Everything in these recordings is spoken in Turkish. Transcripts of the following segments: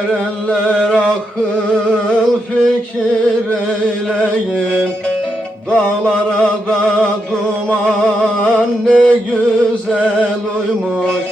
erenler akıl fikir eyleyin. Dağlara da duman ne güzel uymuş.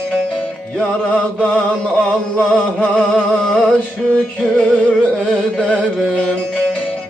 Yaradan Allah'a şükür ederim.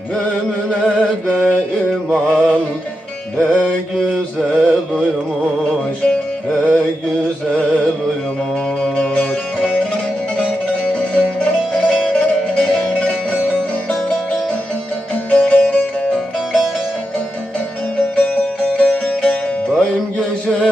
Mümine de iman ne güzel uymuş Ne güzel uymuş.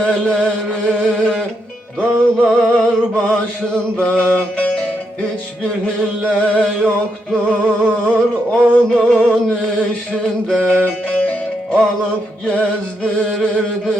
Geceleri dağlar başında Hiçbir hille yoktur onun işinde. Alıp gezdirirdi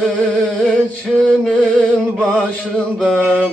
Çin'in başında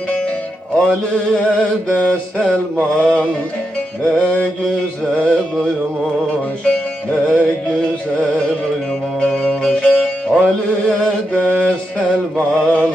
Aliye de Selman ne güzel uyumuş Aliye de Selman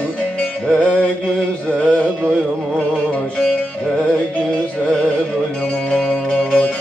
ne güzel uyumuş ne güzel uyumuş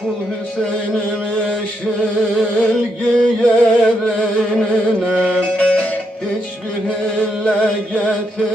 Kul Hüseyin'im yeşil giyer eynine Hille getirmezdi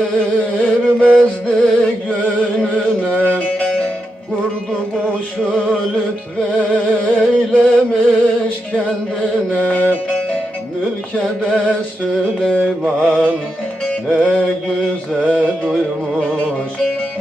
gönlüne. Kurdu boşu lütfeylemiş kendine. Mülkede Süleyman ne güzel uyumuş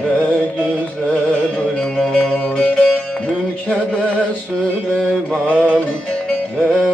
Ne güzel uyumuş Mülkede Süleyman ne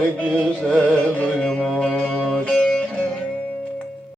güzelim o.